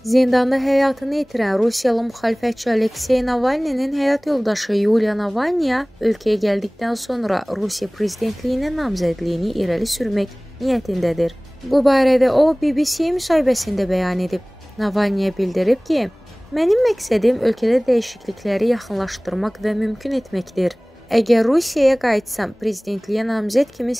Zindanda həyatını itirən Rusiyalı müxalifətçi Aleksey Navalninin həyat yoldaşı Yuliya Navalniya ölkəyə gəldikdən sonra Rusiya prezidentliyinə namizədliyini irəli sürmək niyyətindədir. Bu barədə o BBC müsahibəsində bəyan edib. Navalniya bildirib ki, mənim məqsədim ölkədə dəyişiklikləri yaxınlaşdırmaq və mümkün etməkdir. Əgər Rusiyaya qayıtsam, prezidentliyə namizəd kimi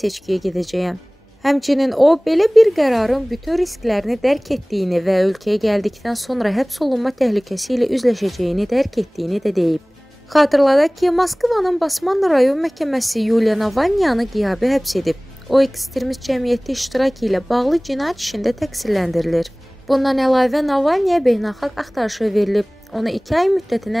seçkiyə gedəcəyəm. Həmçinin o belə bir qərarın bütün risklərini dərk etdiyini və ölkəyə gəldikdən sonra həbs olunma təhlükəsi ilə üzləşəcəyini dərk etdiyini də deyib. Xatırladaq ki, Moskvanın Basman rayon məhkəməsi Yuliya Navalnyanı qiyabi həbs edib. O ekstremist cəmiyyətdə iştirakı ilə bağlı cinayət işində təqsirləndirilir. Bundan əlavə Navalnyaya beynəlxalq axtarışa verilib. Ona 2 ay müddətinə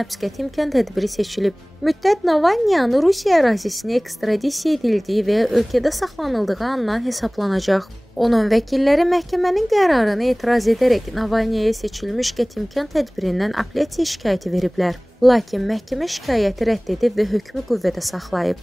həbs qəti imkan tədbiri seçilib. Müddət Navalnyanın Rusiya ərazisinə ekstradisiya edildiyi və ölkədə saxlanıldığı andan hesablanacaq. Onun vəkilləri məhkəmənin qərarına etiraz edərək Navalnyaya seçilmiş qəti imkan tədbirindən apellyasiya şikayəti veriblər. Lakin məhkəmə şikayəti rədd edib və hökmü qüvvədə saxlayıb.